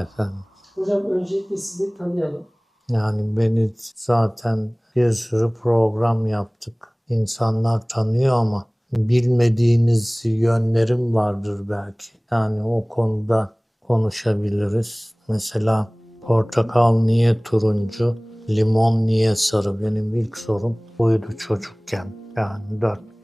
Efendim. Hocam öncelikle sizi tanıyalım. Yani beni zaten bir sürü program yaptık. İnsanlar tanıyor ama bilmediğiniz yönlerim vardır belki. Yani o konuda konuşabiliriz. Mesela portakal niye turuncu, limon niye sarı? Benim ilk sorum buydu çocukken. Yani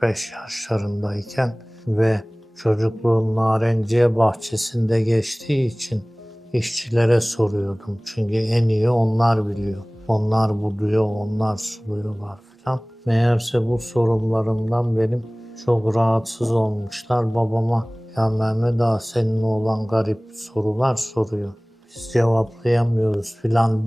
4-5 yaşlarındayken ve çocukluğum narenciye bahçesinde geçtiği için işçilere soruyordum. Çünkü en iyi onlar biliyor. Onlar buduyor, onlar suluyorlar falan. Meğerse bu sorunlarımdan benim çok rahatsız olmuşlar. Babama ya Mehmet Ağa senin oğlan garip sorular soruyor. Biz cevaplayamıyoruz falan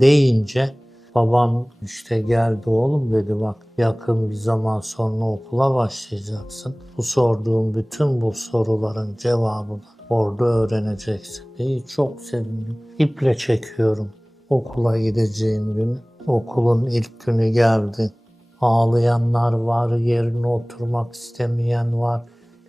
deyince babam işte geldi oğlum dedi bak yakın bir zaman sonra okula başlayacaksın. Bu sorduğum bütün bu soruların cevabını orada öğreneceksin. İyi çok sevindim. İple çekiyorum okula gideceğim günü. Okulun ilk günü geldi. Ağlayanlar var, yerine oturmak istemeyen var.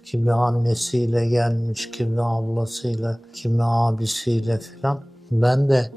Kimi annesiyle gelmiş, kimi ablasıyla, kimi abisiyle filan. Ben de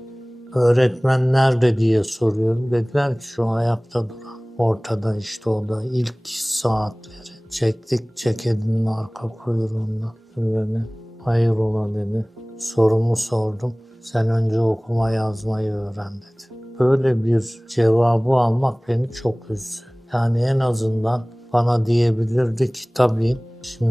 öğretmen nerede diye soruyorum. Dediler ki şu ayakta duran. Ortada işte o da ilk saatleri. Çektik ceketinin arka kuyruğundan. Böyle hayrola dedi. Sorumu sordum. Sen önce okuma yazmayı öğren dedi. Böyle bir cevabı almak beni çok üzdü. Yani en azından bana diyebilirdi ki tabii şimdi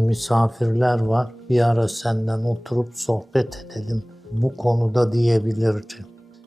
misafirler var bir ara senden oturup sohbet edelim bu konuda diyebilirdi.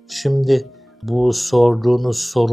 Şimdi bu sorduğunuz soru